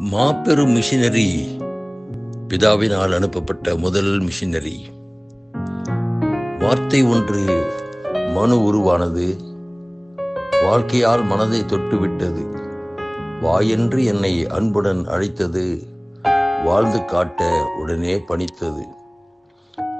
மாபெரும் மிஷினரி பிதாவினால் அனுப்பப்பட்ட முதல் மிஷினரி. வார்த்தை ஒன்று மனு உருவானது. வாழ்க்கையால் மனதை தொட்டுவிட்டது. வாயென்று என்னை அன்புடன் அழைத்தது. வாழ்ந்து காட்ட உடனே பணித்தது.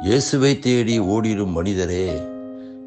இயேசுவை தேடி ஓடிடும் மனிதரே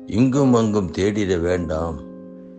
இங்கும் அங்கும் தேடிட வேண்டாம்.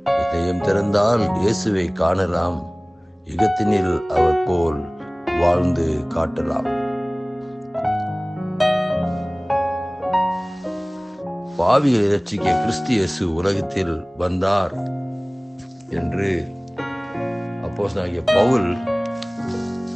இதயம் திறந்தால் இயேசுவை காணலாம். யுகத்தினில் அவர் போல் வாழ்ந்து காட்டலாம். பாவிகளை ரட்சிக்க கிறிஸ்து இயேசு உலகத்தில் வந்தார் என்று அப்போஸ்தலனாகிய பவுல்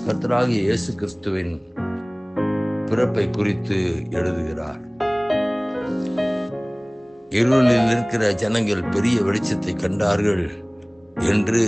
கர்த்தராகிய இயேசு கிறிஸ்துவின் பிறப்பை குறித்து எழுதுகிறார். இருளில் இருக்கிற ஜனங்கள் பெரிய வெளிச்சத்தை கண்டார்கள் என்று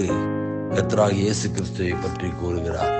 கத்ராக இயேசு கிறிஸ்துவை பற்றி கூறுகிறார்.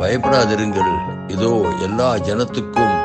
பயப்படாதிருங்கள். இதோ எல்லா ஜனத்துக்கும்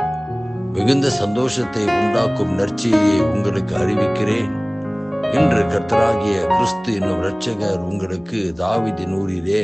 மிகுந்த சந்தோஷத்தை உண்டாக்கும் நற்செய்தியை உங்களுக்கு அறிவிக்கிறேன். இன்று கர்த்தராகிய கிறிஸ்து என்னும் இரட்சகர் உங்களுக்கு தாவிதின் ஊரிலே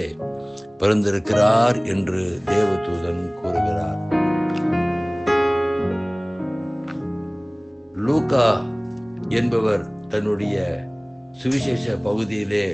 பிறந்திருக்கிறார் என்று தேவதூதன் கூறுகிறார். லூகா என்பவர் தன்னுடைய சுவிசேஷ பகுதியிலே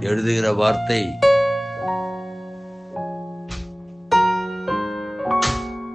எழுதுகிற வார்த்தை.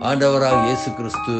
ஆண்டவராக இயேசு கிறிஸ்து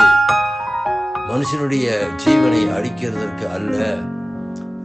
மனுஷனுடைய ஜீவனை அழிக்கிறதற்கு அல்ல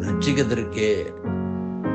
ரட்சிக்கதற்கே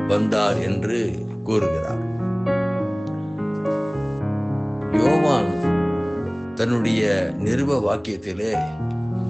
வந்தார் என்று கூறுகிறார். யோவான் தன்னுடைய நிருப வாக்கியத்திலே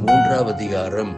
மூன்றாம் அதிகாரம்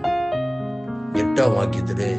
எட்டாம் வாக்கியத்திலே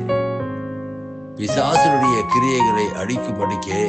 பிசாசனுடைய கிரியைகளை அடிக்கும்படிக்கே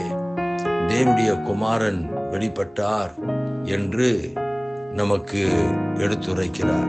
தேவனுடைய குமாரன் வெளிப்பட்டார் என்று நமக்கு எடுத்துரைக்கிறார்.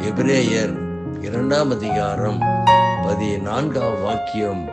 எபிரேயர் இரண்டாம் அதிகாரம் பதினான்காம் வாக்கியம்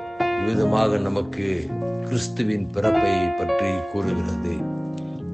விதமாக நமக்கு கிறிஸ்துவின் பிறப்பை பற்றி கூறுகிறது.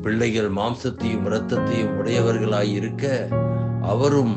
பிள்ளைகள் மாம்சத்தையும் இரத்தத்தையும் உடையவர்களாய் இருக்க அவரும்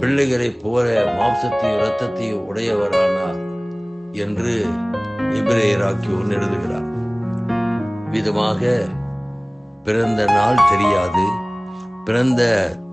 பிள்ளைகளை போல மாம்சத்தையும் இரத்தத்தையும் உடையவரானார் என்று எபிரேயராக்கி ஒன்று எழுதுகிறார். விதமாக பிறந்த நாள் தெரியாது பிறந்த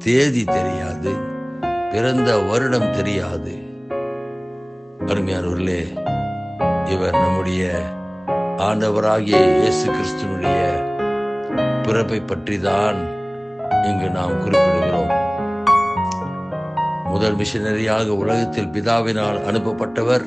தேதி தெரியாது பிறந்த வருடம் தெரியாது. அருமையானவர்களே இவர் நம்முடைய ஆண்டவராகிய இயேசு கிறிஸ்துவனுடைய பிறப்பை பற்றி தான் இங்கு நாம் குறிப்பிடுகிறோம். முதல் மிஷினரியாக உலகத்தில் பிதாவினால் அனுப்பப்பட்டவர்.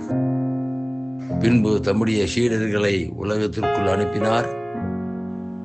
பின்பு தம்முடைய சீடர்களை உலகத்திற்குள் அனுப்பினார்.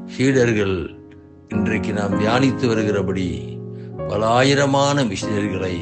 சீடர்கள் இன்றைக்கு நாம் தியானித்து வருகிறபடி பல ஆயிரமான மிஷினரிகளை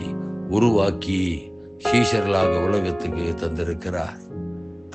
உருவாக்கி சீஷர்களாக உலகத்துக்கு தந்திருக்கிறார்.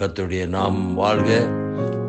கத்துடைய நாம் வாழ்க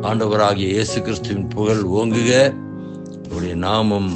ஆண்டவராகிய இயேசு கிறிஸ்துவின் புகழ் ஓங்குக. அவருடைய நாமம்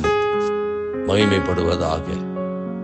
மகிமைப்படுவதாக.